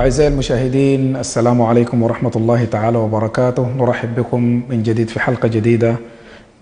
أعزائي المشاهدين السلام عليكم ورحمة الله تعالى وبركاته. نرحب بكم من جديد في حلقة جديدة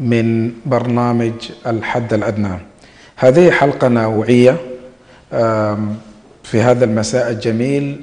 من برنامج الحد الأدنى. هذه حلقة نوعية في هذا المساء الجميل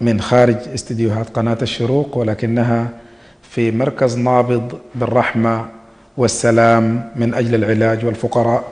من خارج استديوهات قناة الشروق ولكنها في مركز نابض بالرحمة والسلام من أجل العلاج والفقراء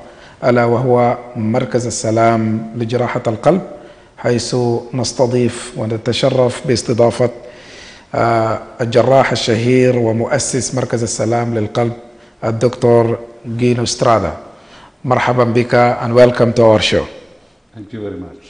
ألا وهو مركز السلام لجراحة القلب. حيث نستضيف ونتشرف باستضافة الجراح الشهير ومؤسس مركز السلام للقلب الدكتور جينو سترادا مرحبا بك and welcome to our show Thank you very much.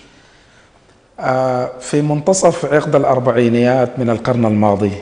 في منتصف عقد الأربعينيات من القرن الماضي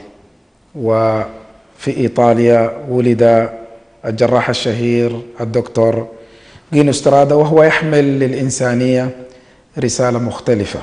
وفي إيطاليا ولد الجراح الشهير الدكتور جينو سترادا وهو يحمل للإنسانية رسالة مختلفة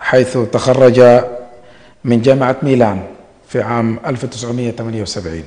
حيث تخرج من جامعة ميلان في عام 1978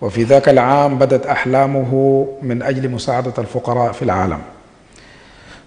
وفي ذاك العام بدت أحلامه من أجل مساعدة الفقراء في العالم.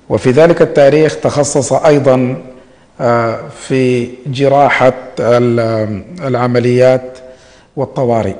وفي ذلك التاريخ تخصص أيضا في جراحة العمليات والطوارئ.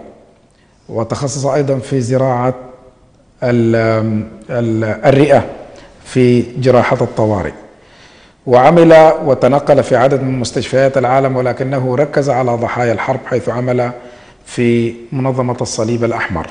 وتخصص أيضا في زراعة الرئة. في جراحة الطوارئ. وعمل وتنقل في عدد من مستشفيات العالم ولكنه ركز على ضحايا الحرب حيث عمل في منظمة الصليب الأحمر.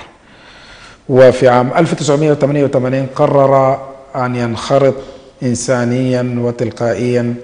وفي عام 1988 قرر أن ينخرط إنسانيا وتلقائيا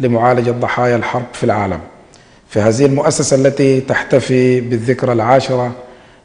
لمعالجة ضحايا الحرب في العالم. في هذه المؤسسة التي تحتفي بالذكرى العاشرة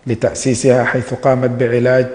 لتأسيسها حيث قامت بعلاج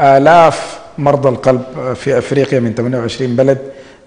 آلاف مرضى القلب في أفريقيا من 28 بلد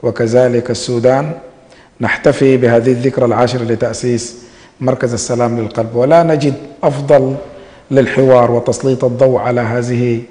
وكذلك السودان. نحتفي بهذه الذكرى العاشرة لتأسيس مركز السلام للقلب. ولا نجد أفضل للحوار وتسليط الضوء على هذه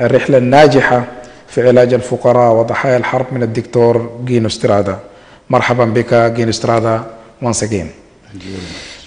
الرحلة الناجحة في علاج الفقراء وضحايا الحرب من الدكتور جينو سترادا. مرحبا بك جينو سترادا once again.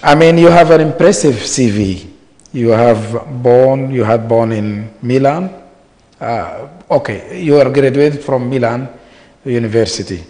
I mean you have an impressive CV you have born you had born in Milan. Uh, okay you are graduated from Milan University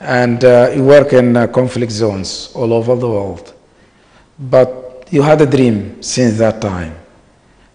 and uh, you work in uh, conflict zones all over the world but you had a dream since that time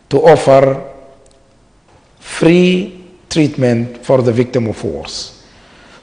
to offer free treatment for the victim of wars.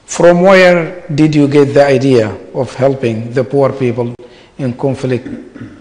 From where did you get the idea of helping the poor people in conflict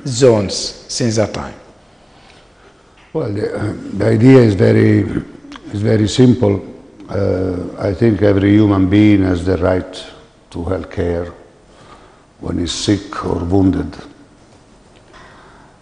zones since that time? Well, the, uh, the idea is very, is very simple. Uh, I think every human being has the right to health care when he's sick or wounded.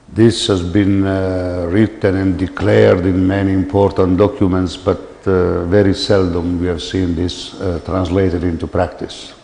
This has been uh, written and declared in many important documents, but uh, very seldom we have seen this uh, translated into practice.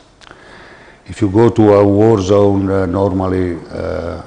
If you go to a war zone, uh, normally uh,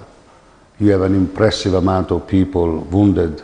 you have an impressive amount of people wounded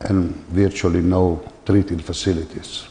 and virtually no treating facilities.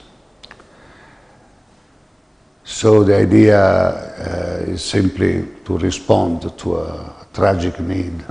So the idea uh, is simply to respond to a tragic need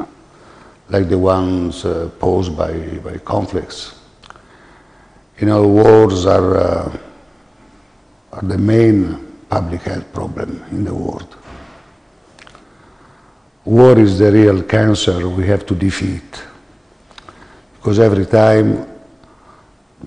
like the ones uh, posed by, by conflicts. You know, wars are, uh, are the main public health problem in the world. War is the real cancer we have to defeat because every time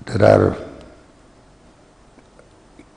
there are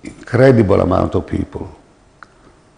incredible amount of people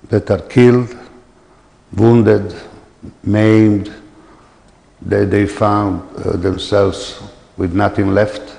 that are killed, wounded, maimed, they, they found uh, themselves with nothing left,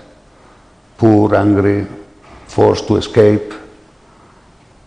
poor, hungry, forced to escape.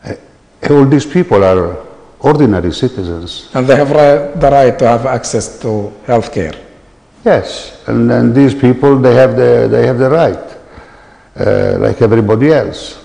Uh, all these people are ordinary citizens. And they have the right to have access to health care. Yes, and, and these people, they have the, they have the right, uh, like everybody else.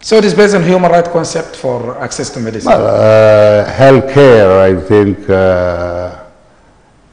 So it is based on human right concept for access to medicine. Well, uh, health care, I think, uh,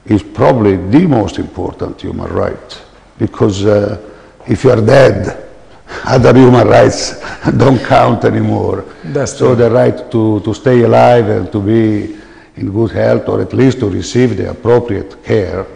is probably the most important human right because uh, if you are dead, other human rights don't count anymore. That's so true. the right to, to stay alive and to be in good health or at least to receive the appropriate care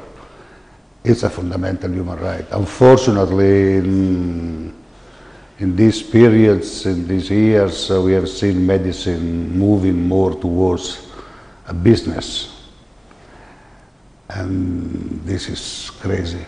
is a fundamental human right. Unfortunately, in, in these periods, in these years, uh, we have seen medicine moving more towards a business. And this is crazy.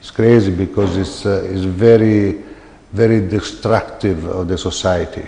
It's crazy because it's, uh, it's very, very destructive of the society.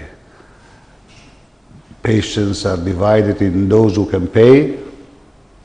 Patients are divided in those who can pay,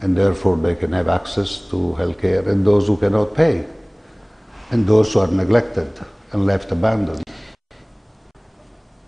and therefore they can have access to healthcare, and those who cannot pay, and those who are neglected and left abandoned.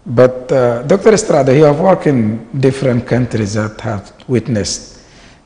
But uh, Dr. Estrada, you have worked in different countries that have witnessed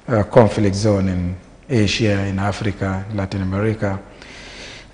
uh, conflict zone in Asia, in Africa, Latin America.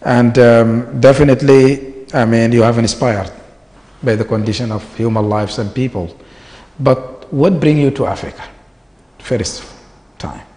And um, definitely, I mean, you have inspired by the condition of human lives and people. But what bring you to Africa first time?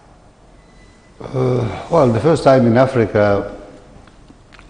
Uh, well, the first time in Africa,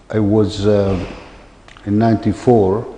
I was uh, in 94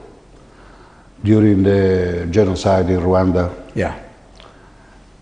during the genocide in Rwanda. Yeah.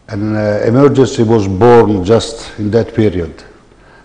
And uh, emergency was born just in that period.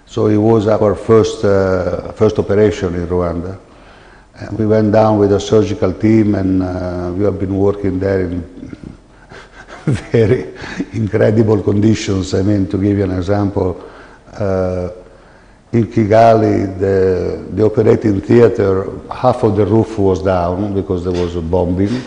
So it was our first, uh, first operation in Rwanda. And we went down with a surgical team and uh, we have been working there in very incredible conditions. I mean, to give you an example, uh, in Kigali, the, the operating theater, half of the roof was down because there was a bombing.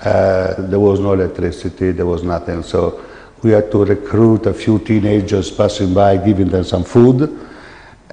Uh, there was no electricity, there was nothing. So we had to recruit a few teenagers passing by, giving them some food.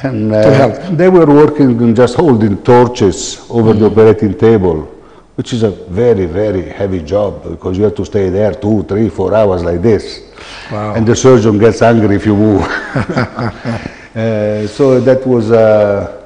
And uh, they were working on just holding torches over the operating table, which is a very, very heavy job because you have to stay there two, three, four hours like this. Wow. And the surgeon gets angry if you move. Uh, so that was a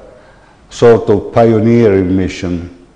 sort of pioneering mission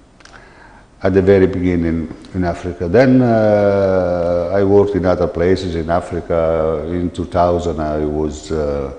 at the very beginning in Africa. Then uh, I worked in other places in Africa. In 2000, I was uh,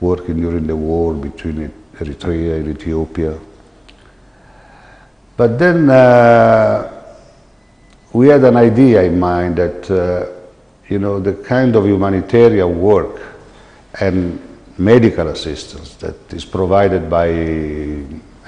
working during the war between Eritrea and Ethiopia. But then uh, we had an idea in mind that, uh, you know, the kind of humanitarian work and medical assistance that is provided by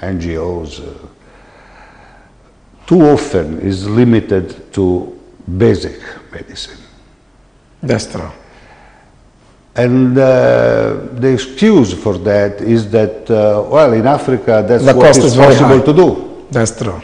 NGOs uh, too often is limited to basic medicine. That's true. And uh, the excuse for that is that, uh, well, in Africa, that's The what is is possible high. to do. That's true.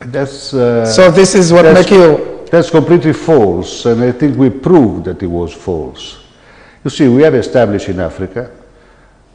That's, uh, So this is what that's- make you, That's completely false, and I think we proved that it was false. You see, we have established in Africa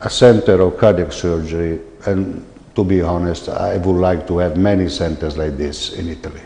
a center of cardiac surgery, and to be honest, I would like to have many centers like this in Italy.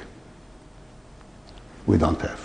We don't have.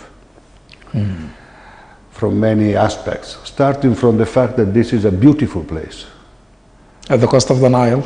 From many aspects, starting from the fact that this is a beautiful place. at the cost of the Nile,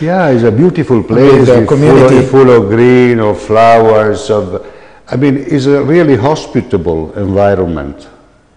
Yeah, it's a beautiful place, full, community- of, full of green, of flowers, of, I mean, it's a really hospitable environment,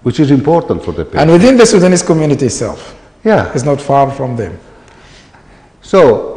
which is important for the people. and within the Sudanese community itself, Yeah, it's not far from them. so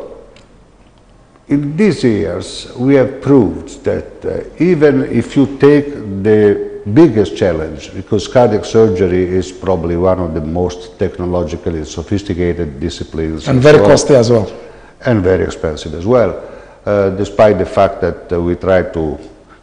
in these years, we have proved that uh, even if you take the biggest challenge, because cardiac surgery is probably one of the most technologically sophisticated disciplines. And very so- costly as well. And very expensive as well, uh, despite the fact that uh, we try to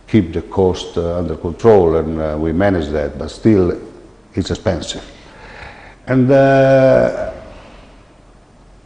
keep the cost uh, under control and uh, we manage that, but still it's expensive. And uh,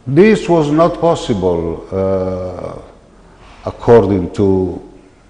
this was not possible uh, according to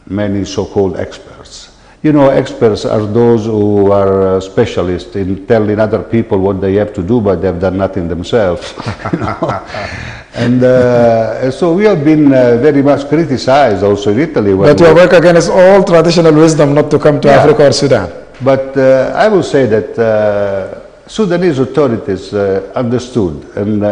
many so-called experts. You know, experts are those who are uh, specialists in telling other people what they have to do, but they've done nothing themselves. you know. And, uh, so we have been uh, very much criticized also in Italy. When But you we- work against all traditional wisdom not to come to Yeah. Africa or Sudan. but uh, I will say that uh, Sudanese authorities uh, understood and, uh,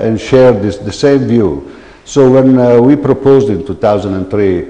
and shared this, the same view. So when uh, we proposed in 2003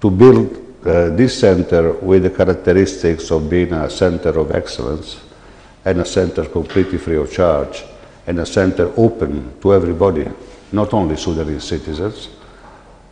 to build uh, this center with the characteristics of being a center of excellence and a center completely free of charge and a center open to everybody, not only Sudanese citizens,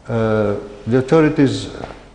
uh, the authorities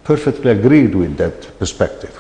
perfectly agreed with that perspective.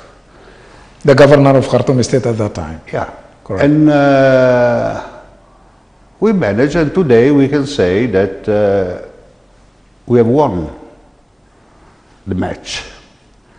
The governor of Khartoum state at that time. Yeah. Correct. And uh, we managed, and today we can say that uh, we have won the match.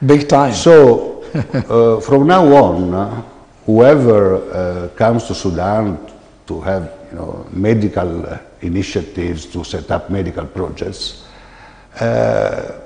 Big time. So, uh, from now on, uh, whoever uh, comes to Sudan to have you know, medical initiatives to set up medical projects uh,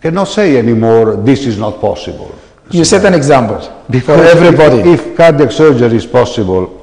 cannot say anymore this is not possible. you set an example for everybody. If, if cardiac surgery is possible,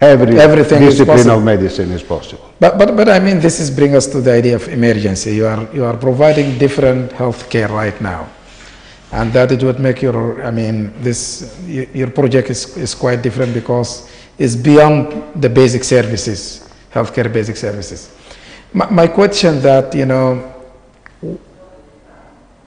every Everything discipline of medicine is possible. But, but, but I mean, this is bring us to the idea of emergency. You are, you are providing different health care right now. And that is what make your, I mean, this, your project is, is quite different because it's beyond the basic services, healthcare basic services. My, my question that, you know,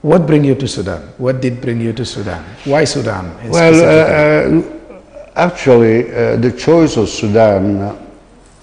what bring you to Sudan? What did bring you to Sudan? Why Sudan? Well, uh, uh, actually, uh, the choice of Sudan, uh,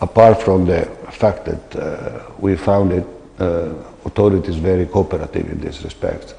apart from the fact that uh, we found it, uh, authorities very cooperative in this respect,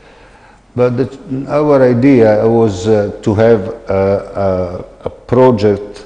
but the, our idea was uh, to have a, a, a project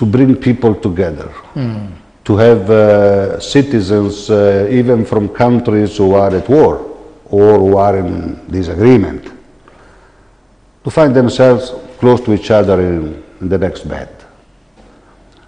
to bring people together, to have uh, citizens, uh, even from countries who are at war or who are in disagreement, to find themselves close to each other in, in the next bed.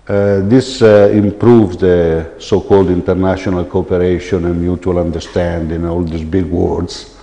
Uh, this uh, improves the so-called international cooperation and mutual understanding, all these big words.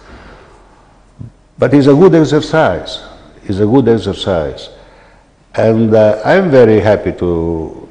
But it's a good exercise. It's a good exercise. And uh, I'm very happy to,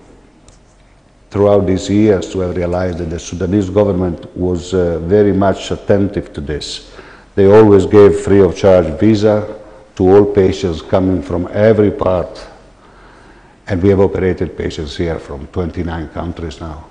throughout these years, to have realized that the Sudanese government was uh, very much attentive to this. They always gave free of charge visa to all patients coming from every part. And we have operated patients here from 29 countries now.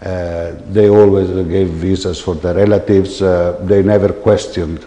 Uh, they always gave visas for their relatives. Uh, they never questioned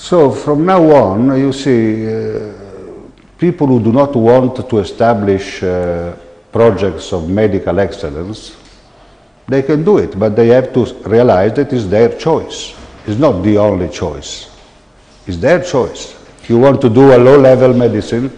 So from now on, you see, uh, people who do not want to establish uh, projects of medical excellence, they can do it, but they have to realize that it's their choice. It's not the only choice. It's their choice. If you want to do a low-level medicine,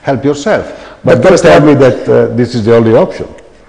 help yourself. But But don't first tell me that uh, this is the only option.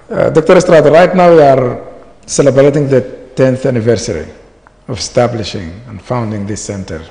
Uh, Dr. Estrada, right now we are celebrating the 10th anniversary of establishing and founding this center.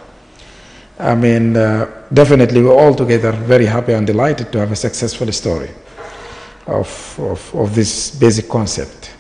I mean, uh, definitely we're all together very happy and delighted to have a successful story of, of, of this basic concept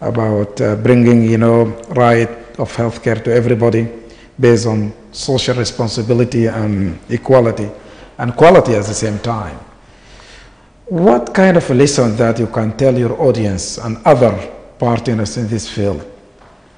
about uh, bringing, you know, right of healthcare to everybody based on social responsibility and equality and quality at the same time. What kind of a lesson that you can tell your audience and other partners in this field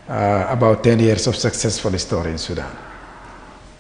uh, about 10 years of successful story in Sudan?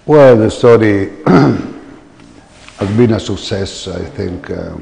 Well, the story has been a success, I think, uh,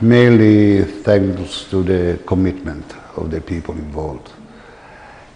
mainly thanks to the commitment of the people involved.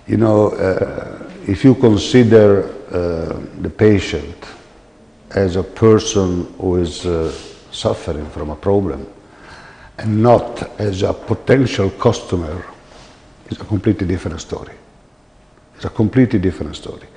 You know, uh, if you consider uh, the patient as a person who is uh, suffering from a problem and not as a potential customer, it's a completely different story. It's a completely different story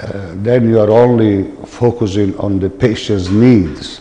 uh, then you are only focusing on the patient's needs,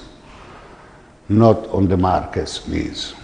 not on the market's needs.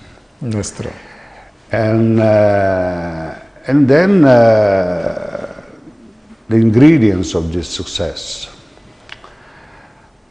That's true. And, uh, and then uh, the ingredients of this success.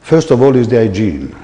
First of all is the hygiene.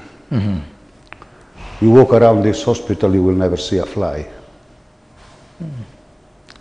You walk around this hospital, you will never see a fly.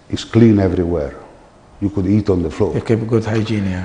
It's clean everywhere. You could eat on the floor. You keep good hygiene, yeah.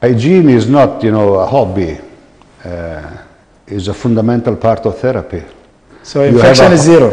Hygiene is not, you know, a hobby. Uh, it's a fundamental part of therapy. So infection a- is zero.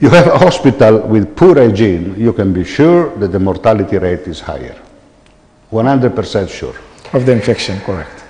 You have a hospital with poor hygiene, you can be sure that the mortality rate is higher. 100% sure. Of the infection, correct.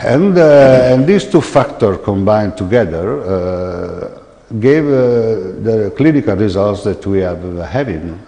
And, uh, and these two factors combined together uh, gave uh, the clinical results that we are having.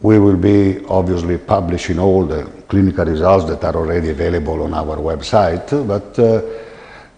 We will be obviously publishing all the clinical results that are already available on our website, but uh,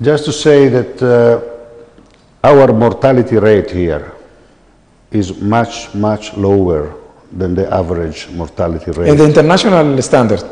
just to say that uh, our mortality rate here is much, much lower than the average mortality rate. In the international standard,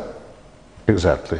Exactly.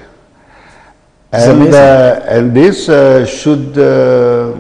And, uh, and this uh, should uh,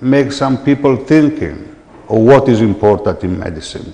make some people thinking of what is important in medicine.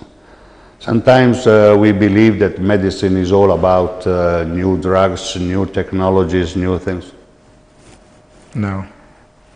Sometimes uh, we believe that medicine is all about uh, new drugs, new technologies, new things. No.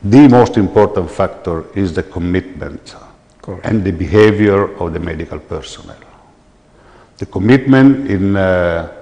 The most important factor is the commitment and the behavior of the medical personnel. The commitment in uh,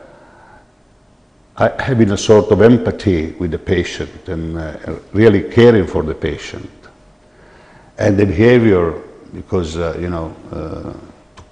having a sort of empathy with the patient and uh, really caring for the patient. And the behavior, because, uh, you know, uh,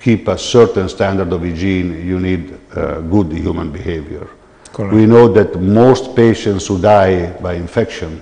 keep a certain standard of hygiene, you need uh, good human behavior. Correct. We know that most patients who die by infection,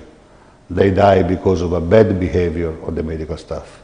they die because of a bad behavior of the medical staff.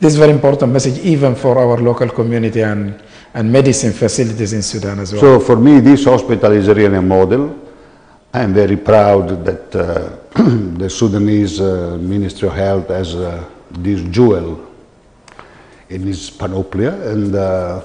This is very important message even for our local community and, and medicine facilities in Sudan as well. So for me, this hospital is really a model. I'm very proud that uh, the Sudanese uh, Ministry of Health has uh, this jewel in its panoplia, and uh,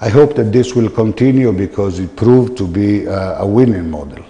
I hope that this will continue because it proved to be uh, a winning model.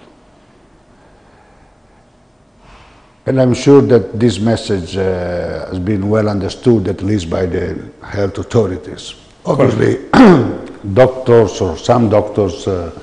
And I'm sure that this message uh, has been well understood, at least by the health authorities. Obviously, doctors or some doctors uh,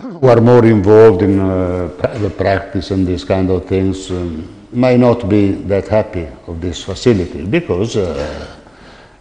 who are more involved in uh, private practice and these kind of things um, might not be that happy of this facility because, uh,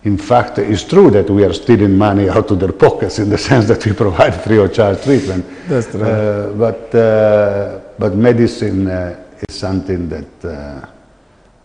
in fact, it's true that we are stealing money out of their pockets in the sense that we provide free of charge treatment. That's true. Uh, but, uh, but medicine uh, is something that uh,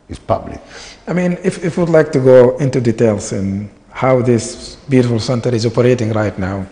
is public. I mean, if, if we'd like to go into details in how this beautiful center is operating right now,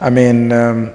I mean, um,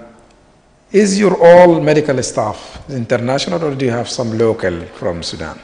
is your all medical staff international or do you have some local from Sudan?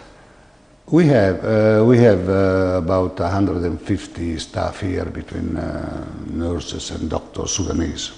We have, uh, we have uh, about 150 staff here between uh, nurses and doctors, Sudanese.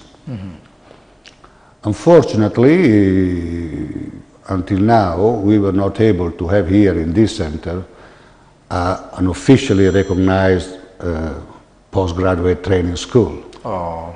Unfortunately, until now, we were not able to have here in this center uh, an officially recognized uh, postgraduate training school. Oh,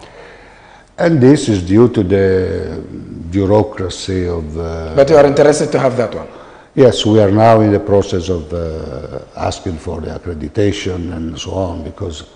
And this is due to the bureaucracy of uh, but you are interested to have that one? Yes, we are now in the process of uh, asking for the accreditation and so on because,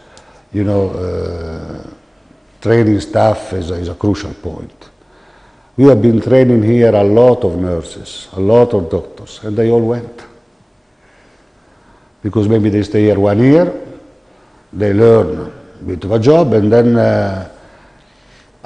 you know, uh, training staff is a, is a crucial point. We have been training here a lot of nurses, a lot of doctors, and they all went. Because maybe they stay here one year, they learn a bit of a job, and then uh,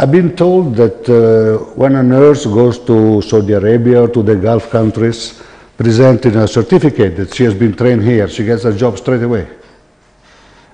I've been told that uh, when a nurse goes to Saudi Arabia or to the Gulf countries, presenting a certificate that she has been trained here, she gets a job straight away.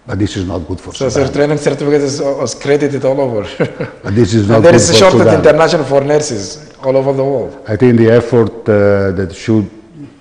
But this is not good for So, Sudan. your training certificate is, is credited all over. But this is not and there good is a for shortage international for nurses all over the world. I think the effort uh, that should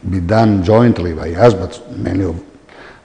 be done jointly by us, but mainly of,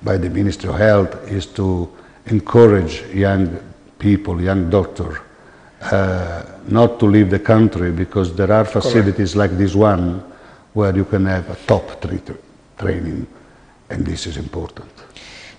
by the Ministry of Health, is to encourage young people, young doctors, not to leave the country because there are facilities like this one where you can have a top tra- training, and this is important.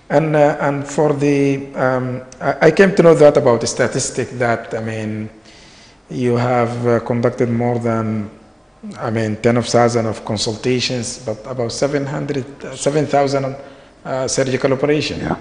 And, uh, and for the, um, I, I came to know that about the statistic that, I mean, you have uh, conducted more than, I mean, 10 of thousand of consultations, but about 700, uh, 7,000 uh, surgical operation. Yeah,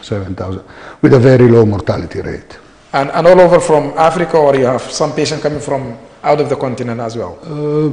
7,000, with a very low mortality rate. And, and all over from Africa, or you have some patient coming from out of the continent as well? Uh,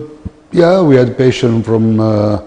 yeah, we had patients from uh,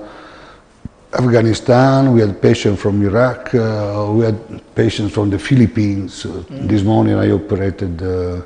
Afghanistan, we had patients from Iraq, uh, we had patients from the Philippines. Uh, This morning I operated uh, a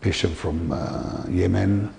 patient from uh, Yemen.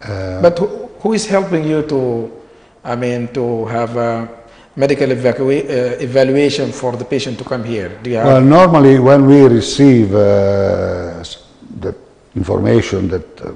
But who, who is helping you to, I mean, to have a medical evacua- uh, evaluation for the patient to come here? Do you have? Well, normally when we receive uh, the information that uh,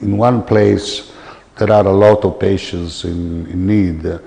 in one place there are a lot of patients in, in need,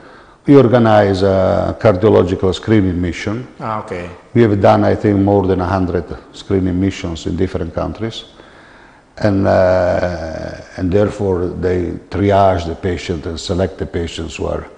we organize a cardiological screening mission. ah, okay. We have done, I think, more than 100 screening missions in different countries. And, uh, and therefore, they triage the patient and select the patients who are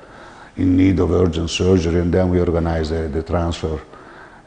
in need of urgent surgery, and then we organize the, the transfer.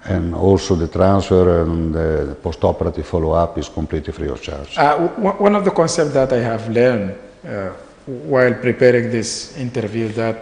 And also, the transfer and the post-operative follow-up is completely free of charge. Uh, w- one of the concepts that I have learned uh, while preparing this interview that,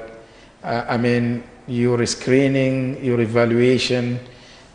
uh, I mean, your screening, your evaluation,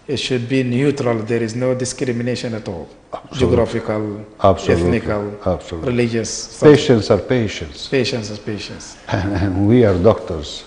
it should be neutral. There is no discrimination at all. Geographical, Absolutely. ethnical, Absolutely. religious. something. Patients are patients, Patients are patients. and we are doctors.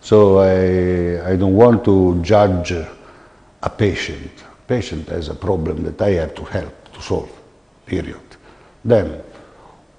So I, I don't want to judge a patient. Patient has a problem that I have to help to solve, period. Then,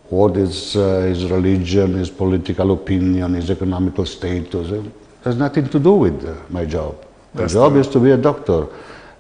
what is uh, his religion, his political opinion, his economical status, uh, has nothing to do with uh, my job. My That's job true. is to be a doctor.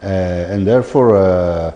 Uh, and therefore, uh,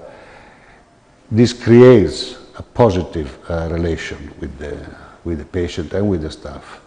this creates a positive relation with the, with the patient and with the staff.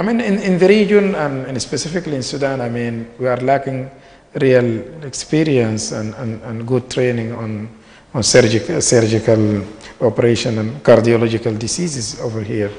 I mean, in, in the region and, and specifically in Sudan, I mean, we are lacking real experience and, and, and good training on, on surgical, surgical operation and cardiological diseases over here.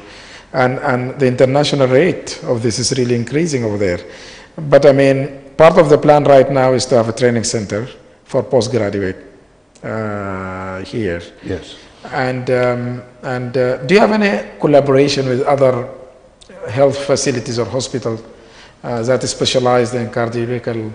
And, and the international rate of this is really increasing over there. But I mean, part of the plan right now is to have a training center for postgraduate uh, here. Yes. And, um, and uh, do you have any collaboration with other health facilities or hospitals uh, that is specialized in cardiovascular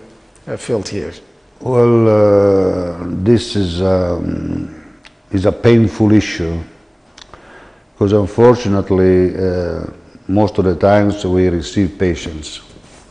uh, field here? Well, uh, this is, um, is a painful issue because unfortunately, uh, most of the times we receive patients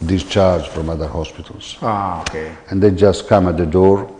discharged from other hospitals Ah, okay. and they just come at the door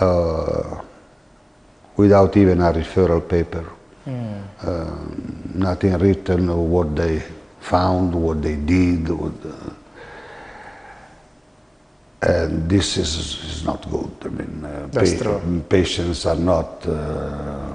uh, without even a referral paper. Uh, nothing written of what they found, what they did. What, uh, and this is, is not good. I mean, uh, true. patients are not uh,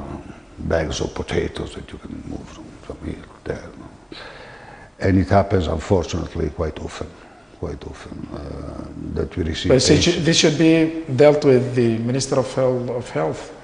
bags of potatoes that you can move from, from here to there. no. And it happens, unfortunately, quite often. Quite often uh, that we receive But this patients. should, this should be dealt with the Minister of Health. Of Health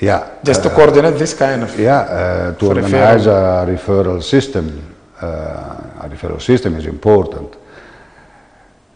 Yeah, just to coordinate this kind of. Yeah, uh, to organize a referral system, uh, a referral system is important.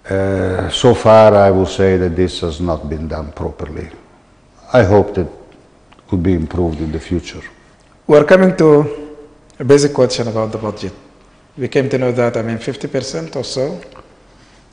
Uh, so far, I will say that this has not been done properly. I hope that could be improved in the future. We're coming to a basic question about the budget. We came to know that, I mean, 50% or so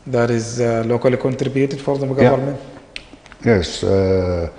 that is uh, locally contributed for the government. Yes, uh,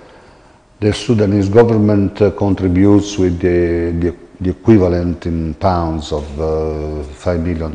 the Sudanese government uh, contributes with the, the, the equivalent in pounds of uh, $5 million,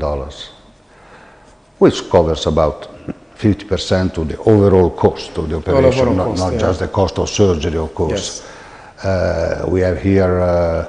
which covers about 50% of the overall cost of the operation, not, cost, not yeah. just the cost of surgery, of course. Yes. Uh, we have here uh,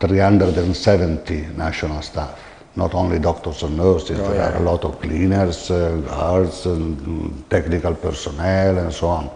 370 national staff, not only doctors and nurses, Oh, there yeah. are a lot of cleaners, uh, guards, and technical personnel, and so on.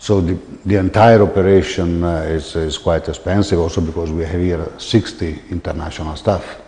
Uh, so the, the entire operation uh, is, is quite expensive also because we have here 60 international staff.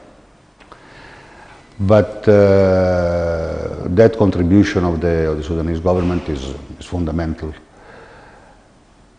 But uh, that contribution of the, of the Sudanese government is, is fundamental.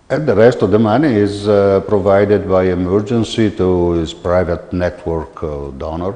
And the rest of the money is uh, provided by emergency to his private network of donors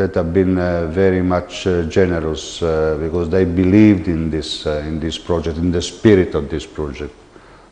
that have been uh, very much uh, generous uh, because they believed in this, in this project, in the spirit of this project.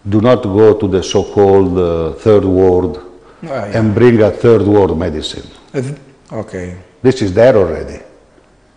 Do not go to the so-called third world Ah, yeah. and bring a third world medicine. Okay. This is there already.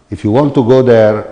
If you want to go there,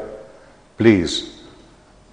please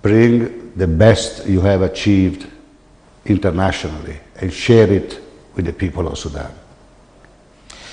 bring the best you have achieved internationally and share it with the people of Sudan.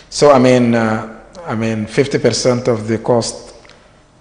So I mean, uh, I mean, 50% of the cost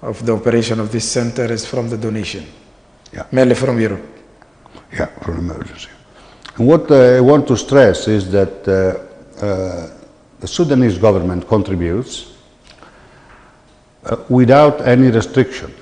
of the operation of this center is from the donation, Yeah. mainly from Europe. Yeah, for emergency. And what uh, I want to stress is that uh, uh, the Sudanese government contributes uh, without any restriction.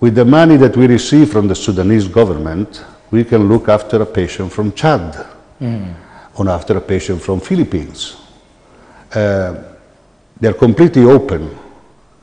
With the money that we receive from the Sudanese government, we can look after a patient from Chad or after a patient from Philippines. Uh, they're completely open.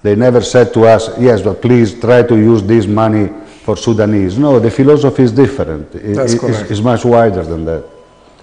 They never said to us, yes, but please try to use this money for Sudanese. No, the philosophy is different. It- That's it- it's- correct. it's much wider than that.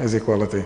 as equality.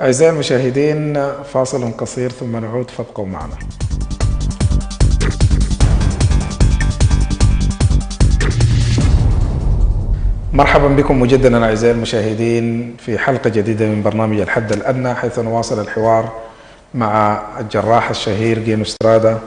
أعزائي المشاهدين فاصل قصير ثم نعود فابقوا معنا. مرحبا بكم مجددا اعزائي المشاهدين في حلقه جديده من برنامج الحد الادنى حيث نواصل الحوار مع الجراح الشهير جينو سترادا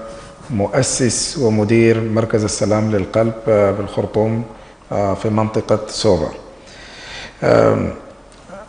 مؤسس ومدير مركز السلام للقلب آه، بالخرطوم آه، في منطقه سوبا.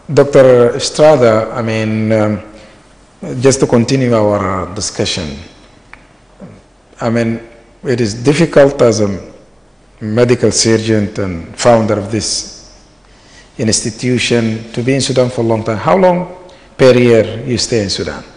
Dr. Estrada, I mean, um, just to continue our discussion, I mean, it is difficult as a medical surgeon and founder of this institution to be in Sudan for a long time. How long per year you stay in Sudan?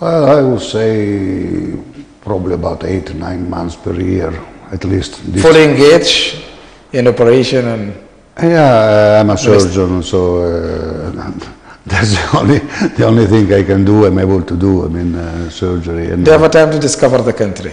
Well, I would say probably about eight, nine months per year, at least. Fully engaged in operation and Yeah, I'm a surgeon, so uh, that's the only, the only thing I can do, I'm able to do, I mean, uh, surgery. And do you have a time to discover the country?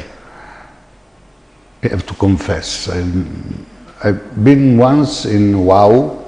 I have to confess, I, I've been once in Wau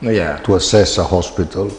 Yeah. to assess a hospital,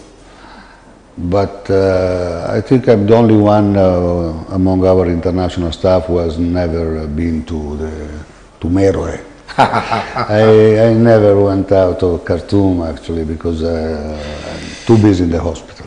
but uh, I think I'm the only one uh, among our international staff who has never uh, been to, the, to Meroe. I, I never went out of Khartoum actually because uh, I'm too busy in the hospital.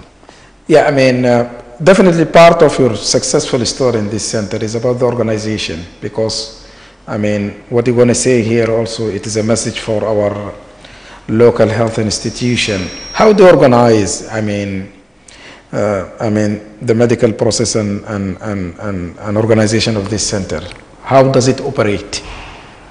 Yeah, I mean, uh, definitely part of your successful story in this center is about the organization because, I mean, what you're going to say here also, it is a message for our local health institution. How do you organize, I mean, uh, I mean, the medical process and, and, and, and, and organization of this center? How does it operate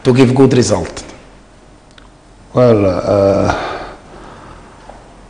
to give good result? Well, uh,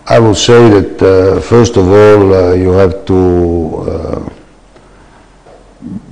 I will say that uh, first of all, uh, you have to uh,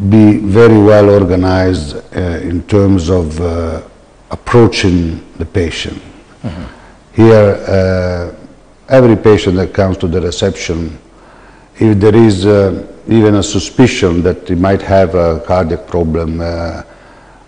be very well organized uh, in terms of uh, approaching the patient. Here, uh, every patient that comes to the reception, if there is uh, even a suspicion that he might have a cardiac problem, uh,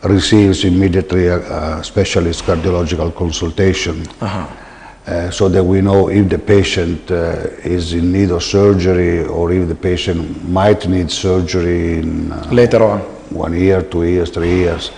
receives immediately a, a specialist cardiological consultation uh, so that we know if the patient uh, is in need of surgery or if the patient might need surgery in uh, Later on. one year, two years, three years.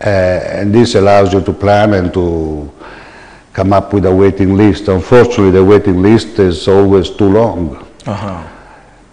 Uh, and this allows you to plan and to come up with a waiting list. Unfortunately, the waiting list is always too long Uh-huh.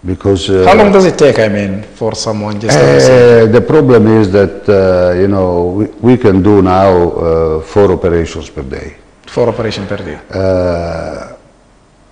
because uh, How long does it take, I mean, for someone just uh, the problem is that uh, you know we, we can do now uh, four operations per day. Four operation per day? Uh,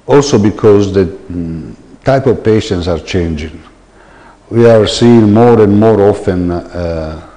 also because the mm, type of patients are changing. We are seeing more and more often uh,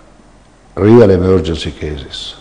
real emergency cases.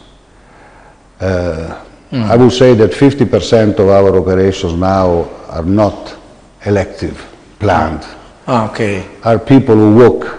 Uh, I would say that 50% of our operations now are not elective, planned Ah, okay. are people who walk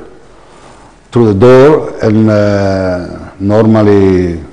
through the door and uh, normally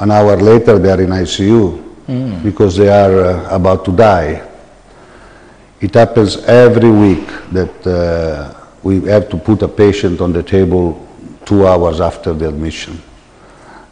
an hour later they are in ICU because they are uh, about to die. It happens every week that uh, we have to put a patient on the table two hours after the admission.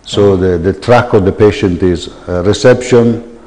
So the, the track of the patient is uh, reception,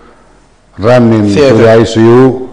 running to the ICU,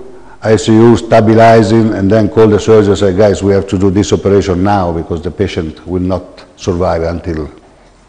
ICU stabilizing, and then call the surgeon and say, guys, we have to do this operation now because the patient will not survive until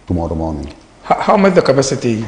tomorrow morning. How, how much the capacity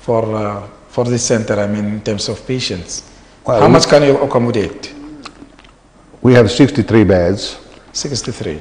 for uh, for this center? I mean, in terms of patients, Well, how much can you accommodate? We have 63 beds, Sixty-three.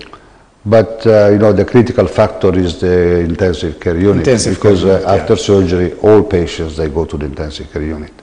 but uh, you know the critical factor is the intensive care unit Intensive because care uh, unit, yeah. after surgery, all patients they go to the intensive care unit,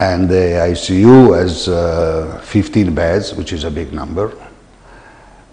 and the ICU has uh, 15 beds, which is a big number.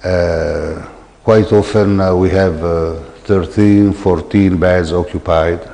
Uh, quite often uh, we have uh, 13, 14 beds occupied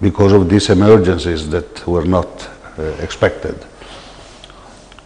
because of these emergencies that were not uh, expected.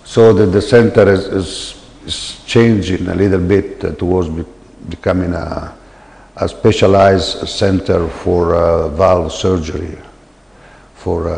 So that the center is, is, is changing a little bit uh, towards be, becoming a, a specialized center for valve surgery, for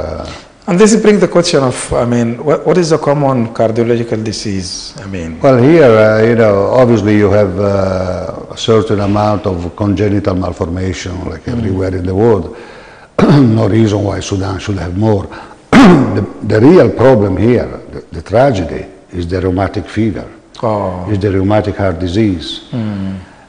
And this brings the question of, I mean, what, what is a common cardiological disease? I mean, Well, here, uh, you know, obviously you have uh, a certain amount of congenital malformation, like everywhere in the world. no reason why Sudan should have more. the, the real problem here, the, the tragedy, is the rheumatic fever, oh, is the rheumatic heart disease,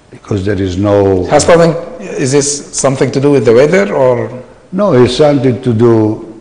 because there is no. has something, is this something to do with the weather or? No, it's something to do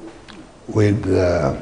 with uh,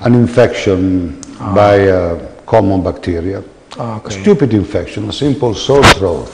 an infection by a common bacteria. Ah, okay. Stupid infection, a simple sore throat.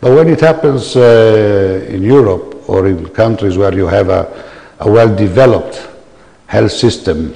But when it happens uh, in Europe or in countries where you have a, a well-developed health system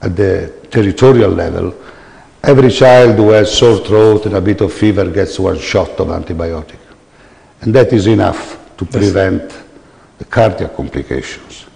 at the territorial level, every child who has sore throat and a bit of fever gets one shot of antibiotic. And that is enough to prevent the cardiac complications.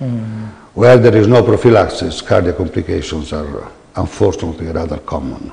Where there is no prophylaxis, cardiac complications are unfortunately rather common.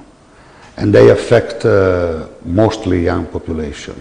And they affect uh, mostly young population.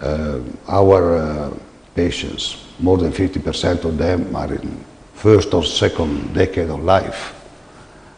Uh, our uh, patients, more than 50% of them are in first or second decade of life.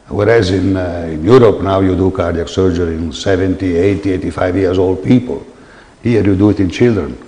Whereas in, uh, in Europe now you do cardiac surgery in 70, 80, 85 years old people. Here you do it in children.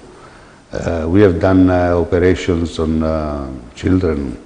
Uh, we have done uh, operations on uh, children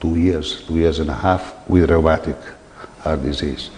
two years, two years and a half with rheumatic heart disease.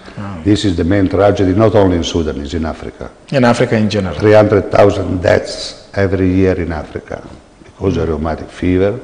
This is the main tragedy, not only in Sudan, it's in Africa. In Africa in general. 300,000 deaths every year in Africa because of rheumatic fever,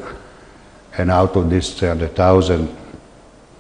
and out of this 300,000,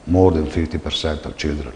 more than 50% are children.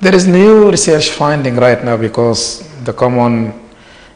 There is new research finding right now because the common,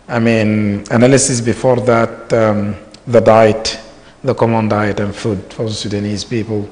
I mean, analysis before that, um, the diet, the common diet and food for Sudanese people,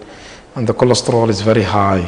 and the cholesterol is very high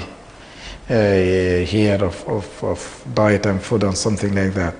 uh, here of, of, of diet and food and something like that.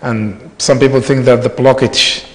And some people think that the blockage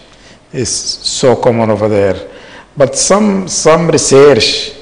is so common over there. But some, some research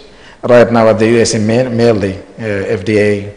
right now at the US, mainly uh, FDA,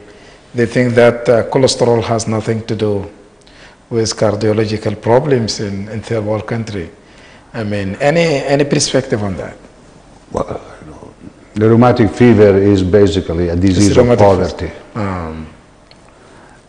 they think that uh, cholesterol has nothing to do with cardiological problems in, in third world country. I mean, any, any perspective on that? Well, you the rheumatic fever is basically a disease of poverty. Um,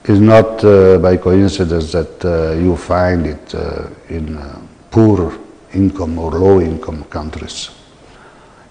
It's not uh, by coincidence that uh, you find it uh, in uh, poor income or low income countries.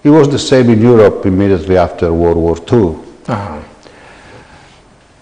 It was the same in Europe immediately after World War II. uh,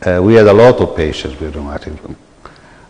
Uh, we had a lot of patients with rheumatic.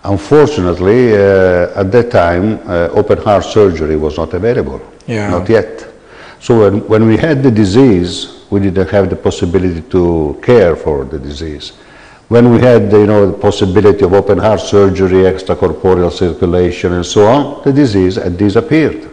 Unfortunately, uh, at that time, uh, open heart surgery was not available. Yeah. Not yet. So when, when we had the disease, we didn't have the possibility to care for the disease. When we had, you know, the possibility of open heart surgery, extracorporeal circulation, and so on, the disease had disappeared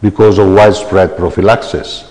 because of widespread prophylaxis.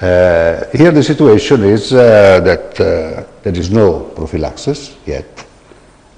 Uh, here the situation is uh, that uh, there is no prophylaxis yet,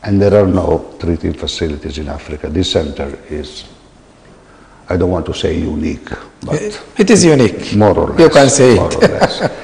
and there are no treating facilities in Africa. This center is, I don't want to say unique, but it is unique. more or less. You can say more it. or less.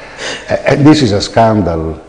And this is a scandal.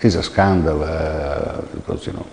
Is a scandal uh, because you know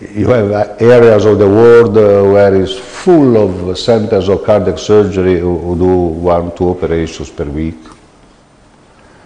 you have uh, areas of the world uh, where it's full of centers of cardiac surgery who, who do one two operations per week.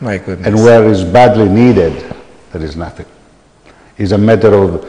My goodness. And where is badly needed, there is nothing. It's a matter of,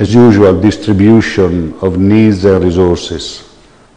as usual, distribution of needs and resources.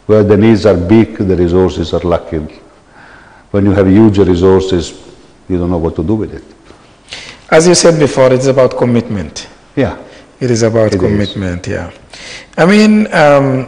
Where the needs are big, the resources are lacking. When you have huge resources, you don't know what to do with it. As you said before, it's about commitment. Yeah. It is about It is. commitment, yeah. I mean, um,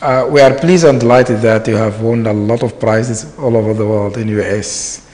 uh, we are pleased and delighted that you have won a lot of prizes all over the world in US,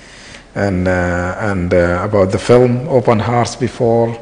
and uh, and uh, about the film Open Hearts before,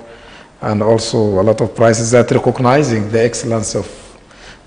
and also a lot of prizes that recognizing the excellence of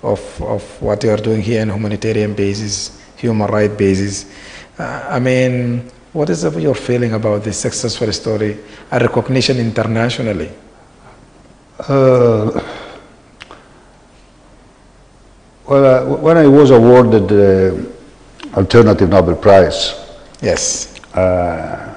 of of what you are doing here on humanitarian basis, human right basis. Uh, I mean, what is your feeling about this successful story and recognition internationally? Uh, well, uh, when I was awarded the Alternative Nobel Prize Yes. uh,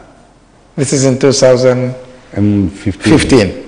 This is in 2015. 15,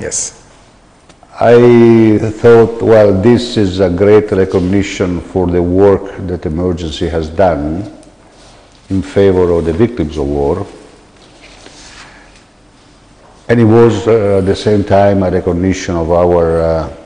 Yes. I thought, well, this is a great recognition for the work that emergency has done in favor of the victims of war. And it was uh, at the same time a recognition of our uh,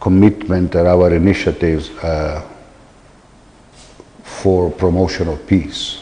commitment and our initiatives uh, for promotion of peace.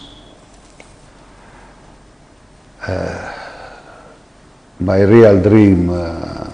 My real dream uh,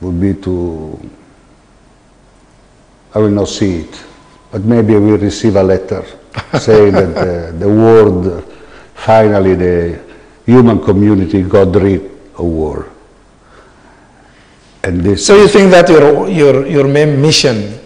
would be to, I will not see it, but maybe we'll receive a letter saying that the, the world, finally the human community got rid of war. And this So you think that your, your, your main mission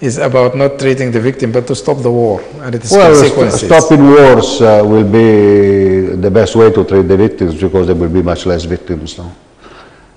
is about not treating the victim, but to stop the war and its well, st- stopping wars uh, will be the best way to treat the victims because there will be much less victims now.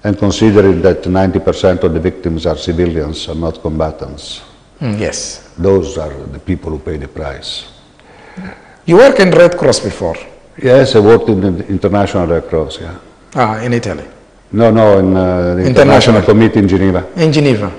And considering that 90% of the victims are civilians and not combatants, Mm, yes. those are the people who pay the price. You worked in Red Cross before, Yes, I worked in the International Red Cross, yeah. ah, in Italy, No, no, in uh, the International. International Committee in Geneva. in Geneva.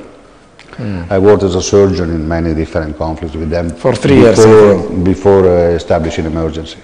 I worked as a surgeon in many different conflicts with them. For three years, before, Before uh, establishing emergency.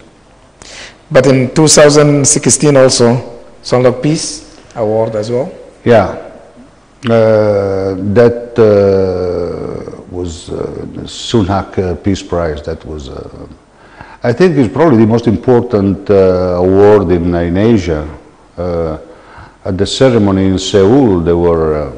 But in 2016 also, Song of Peace Award as well. Yeah, uh, that uh, was uh, the Sunhak uh, Peace Prize. That was, uh, I think, is probably the most important uh, award in, in Asia. At the ceremony in Seoul, there were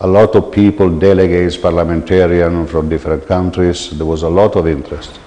a lot of people, delegates, parliamentarians from different countries. There was a lot of interest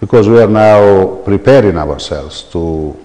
because we are now preparing ourselves to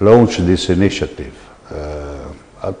launch this initiative. Uh, uh,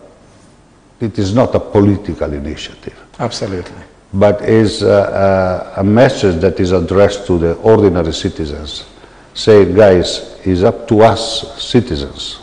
it is not a political initiative, Absolutely. but is a, a, a message that is addressed to the ordinary citizens, saying, guys, it's up to us citizens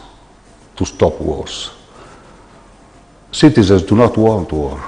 to stop wars. Citizens do not want war.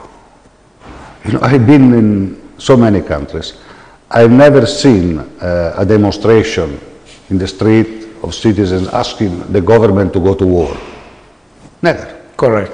You know, I've been in so many countries. I've never seen uh, a demonstration in the street of citizens asking the government to go to war. Never. Correct.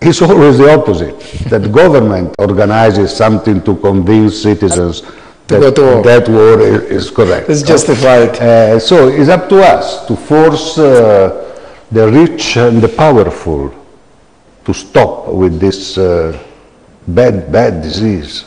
It's always the opposite. that government organizes something to convince citizens that to war. that war is, is correct. It's justified. Uh, so it's up to us to force uh, the rich and the powerful to stop with this uh, bad, bad disease.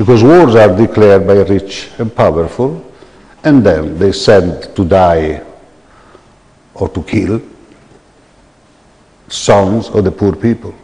Because wars are declared by rich and powerful, and then they send to die or to kill sons of the poor people.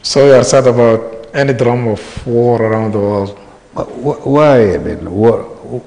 So you are sad about any drama of war around the world. Wh- wh- Why, I mean, wh-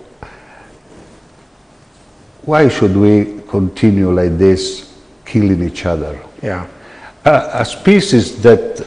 why should we continue like this, killing each other? Yeah. A species that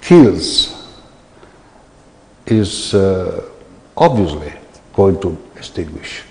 kills is uh, obviously going to extinguish.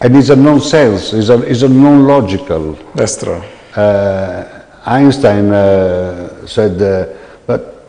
And it's a nonsense, it's a, it's a non-logical. That's true. Uh, Einstein uh, said, uh, but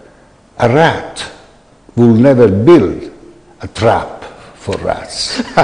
a rat will never build a trap for rats.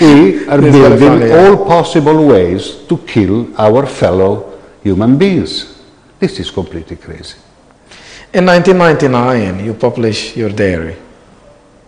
we are building funny, yeah. all possible ways to kill our fellow human beings. This is completely crazy. In 1999, you published your diary,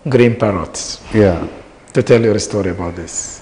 Green Parrots, Yeah. to tell your story about this.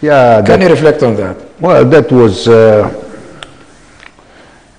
Yeah, that, Can you reflect on that? well, that was uh,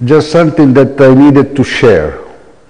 just something that I needed to share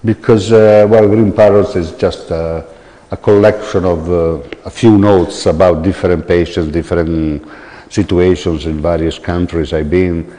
because, uh, well, Green Parrots is just uh, a collection of uh, a few notes about different patients, different situations in various countries I've been.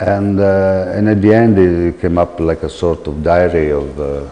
And, uh, and at the end, it came up like a sort of diary of uh,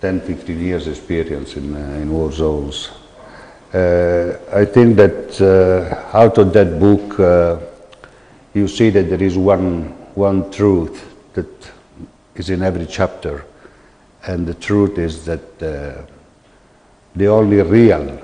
10, 15 years experience in, uh, in war zones. Uh, I think that uh, out of that book, uh, you see that there is one, one truth that is in every chapter. And the truth is that the only real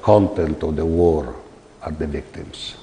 content of the war are the victims.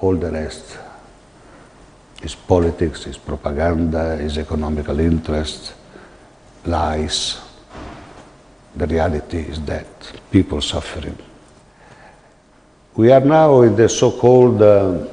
All the rest is politics, is propaganda, is economical interest, lies. The reality is that people suffering. We are now in the so-called uh,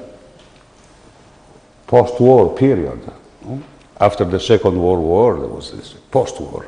post-war period. After the Second World War, there was this post-war.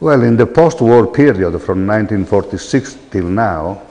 Well, in the post-war period from 1946 till now,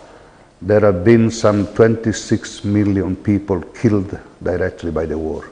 there have been some 26 million people killed directly by the war.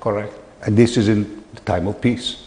Correct. And this is in the time of peace.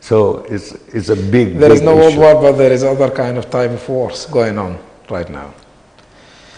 So it's, it's a big, There is big no world war, but there is other kind of type of wars going on right now.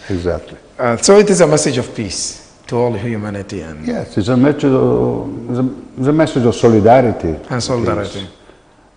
Exactly. Uh, so it is a message of peace to all humanity and, Yes, it's a message of, it's a, it's a message of solidarity. and solidarity.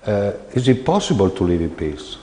Uh, is it possible to live in peace?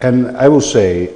And I will say,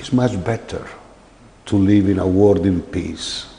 it's much better to live in a world in peace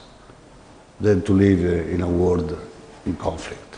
than to live in a world in conflict.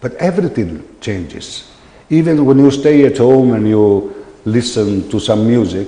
But everything changes. Even when you stay at home and you listen to some music,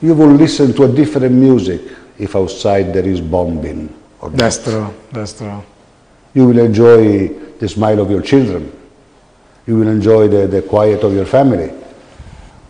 you will listen to a different music if outside there is bombing or not. That's true. That's true. You will enjoy the smile of your children. You will enjoy the, the quiet of your family.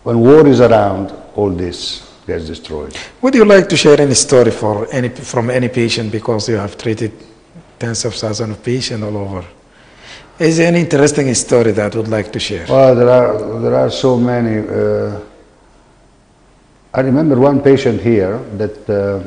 When war is around, all this gets destroyed. Would you like to share any story for any from any patient because you have treated tens of thousands of patients all over? Is there any interesting story that would like to share? Well, there are, there are so many. Uh, I remember one patient here that uh,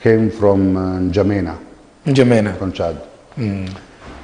came from uh, N'Djamena, Jamena. from Chad.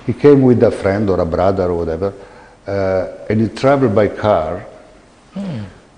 He came with a friend or a brother or whatever, uh, and he traveled by car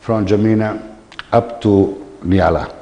from Jamina up to Nyala,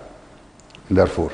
Darfur.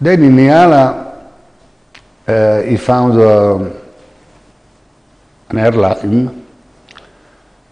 Then in Nyala, uh, he found um, an airline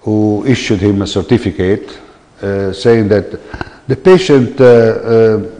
who issued him a certificate uh, saying that the patient uh, uh,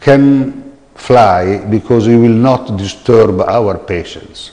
can fly because he will not disturb our patients.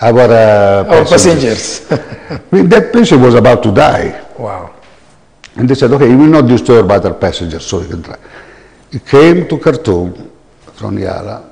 Our, uh, Our passengers. I mean, that patient was about to die. wow. And they said, okay, he will not disturb other passengers, so he can try. He came to Khartoum from Nyala,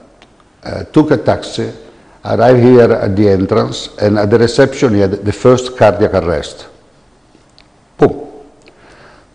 uh, took a taxi, arrived here at the entrance, and at the reception he had the first cardiac arrest. Boom.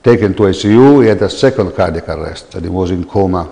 Taken to ICU, he had a second cardiac arrest, and he was in coma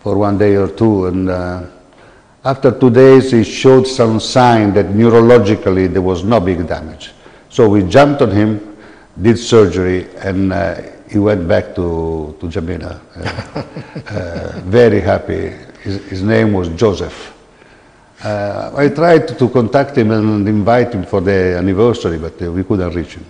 for one day or two. And uh, after two days, he showed some sign that neurologically there was no big damage. So we jumped on him, did surgery, and uh, he went back to, to Jamina. Uh, uh, very happy. His, his name was Joseph. Uh, I tried to contact him and invite him for the anniversary, but uh, we couldn't reach him.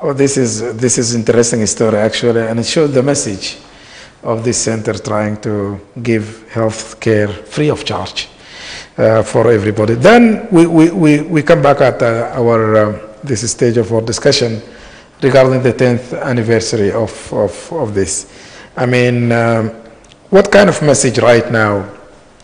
Oh, this is this is interesting story actually, and it shows the message of this center trying to give health care free of charge uh, for everybody. Then we, we, we, we come back at uh, our uh, this stage of our discussion regarding the 10th anniversary of, of, of this. I mean, um, what kind of message right now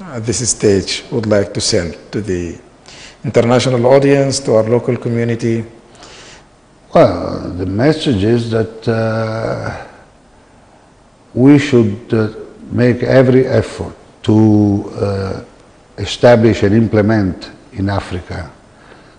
at this stage would like to send to the international audience, to our local community? Well, the message is that uh, we should uh, make every effort to uh, establish and implement in Africa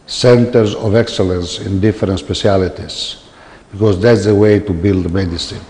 centers of excellence in different specialities, because that's the way to build medicine.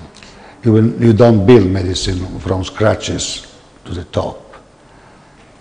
You, will, you don't build medicine from scratches to the top.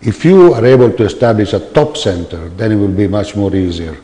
If you are able to establish a top center, then it will be much more easier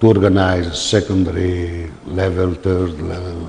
to organize secondary level, third level.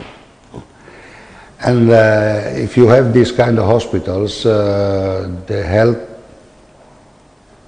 And uh, if you have these kind of hospitals, uh, the health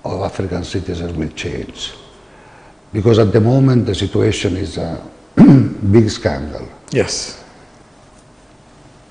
of African citizens will change. Because at the moment the situation is a big scandal. Yes.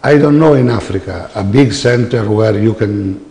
I don't know in Africa a big center where you can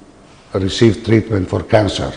receive treatment for cancer.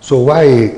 So why,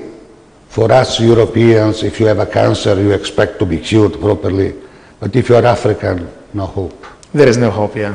for us Europeans, if you have a cancer, you expect to be cured properly, but if you are African, no hope. There is no hope, yeah.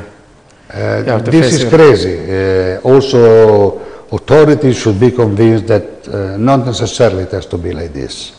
Uh, You have to this is crazy. Uh, also, authorities should be convinced that uh, not necessarily it has to be like this.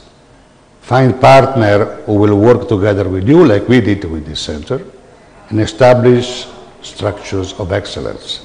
Find partner who will work together with you, like we did with this center, and establish structures of excellence.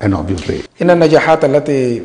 And obviously, إن النجاحات التي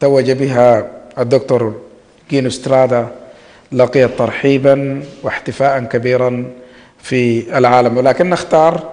توج بها الدكتور جينو سترادا لقيت ترحيبا واحتفاء كبيرا في العالم ولكن نختار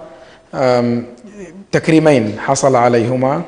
أم، تكريمين حصل عليهما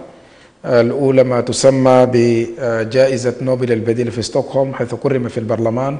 الأولى ما تسمى بجائزة نوبل البديل في ستوكهولم حيث كرم في البرلمان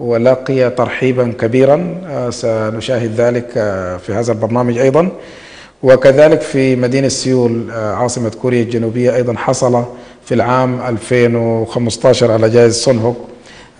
ولقي ترحيبا كبيرا. آه، سنشاهد ذلك آه، في هذا البرنامج أيضا. وكذلك في مدينة سيول آه، عاصمة كوريا الجنوبية أيضا حصل في العام 2015 على جائزة سونهوك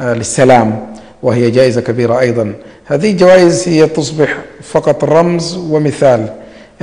للسلام وهي جائزة كبيرة أيضا. هذه الجوائز هي تصبح فقط رمز ومثال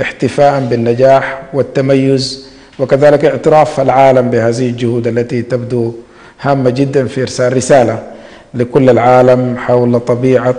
احتفاء بالنجاح والتميز وكذلك اعتراف العالم بهذه الجهود التي تبدو هامة جدا في إرسال رسالة لكل العالم حول طبيعة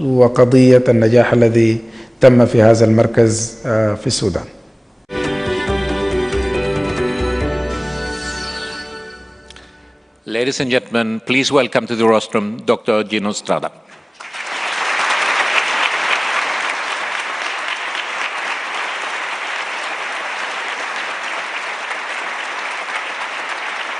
وقضية النجاح الذي تم في هذا المركز في السودان Ladies and gentlemen, please welcome to the rostrum Dr. Gino Strada.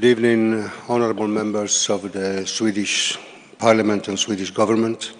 Good evening, honorable members of the Swedish Parliament and Swedish government,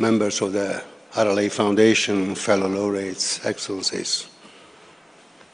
members of the RLA Foundation, fellow laureates, excellencies,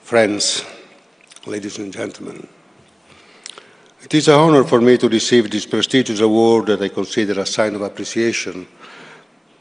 friends, ladies and gentlemen. It is an honor for me to receive this prestigious award that I consider a sign of appreciation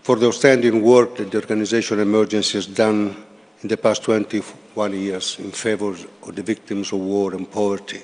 for the outstanding work that the organization Emergency has done in the past 21 years in favor of the victims of war and poverty.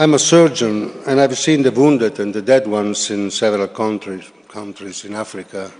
I'm a surgeon and I've seen the wounded and the dead ones in several countries, countries in Africa,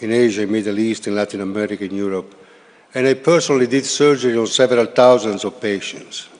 in Asia, Middle East, in Latin America, in Europe. And I personally did surgery on several thousands of patients,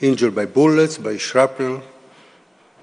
injured by bullets, by shrapnel,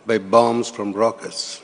by bombs from rockets.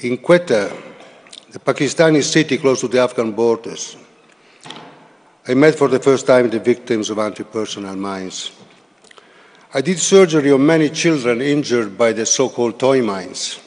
In Quetta, the Pakistani city close to the Afghan borders, I met for the first time the victims of anti-personnel mines. I did surgery on many children injured by the so-called toy mines.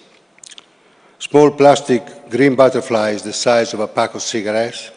Small plastic green butterflies the size of a pack of cigarettes.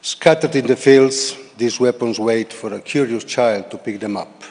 Scattered in the fields, these weapons wait for a curious child to pick them up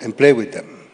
and play with them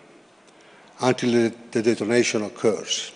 until the, detonation occurs.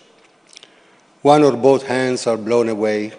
One or both hands are blown away,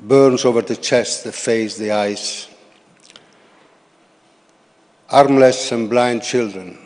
burns over the chest, the face, the eyes, armless and blind children.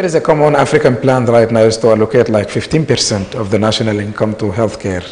There is a common African plan right now is to allocate like 15% of the national income to healthcare.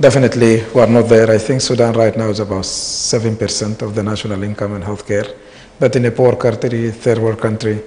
Definitely, we are not there. I think Sudan right now is about 7% of the national income in healthcare. But in a poor country, third world country,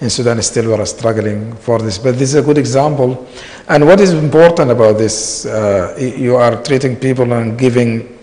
in Sudan still we are struggling for this. But this is a good example. And what is important about this, uh, you are treating people and giving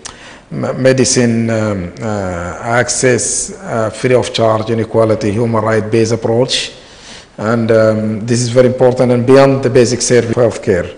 medicine um, uh, access uh, free of charge, inequality, human right based approach. And um, this is very important and beyond the basic service of healthcare.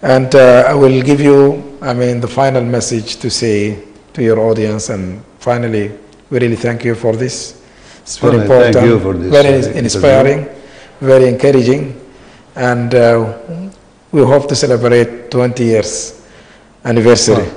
And uh, I will give you I mean, the final message to say to your audience, and finally, we really thank you for this. It's very Well, thank important, you for this, very uh, inspiring, very encouraging, and uh, we hope to celebrate 20 years anniversary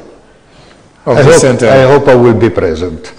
of I the hope, center. I hope I will be present.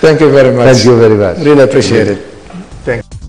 Thank you very much. Thank you very much. Really appreciate it. Thank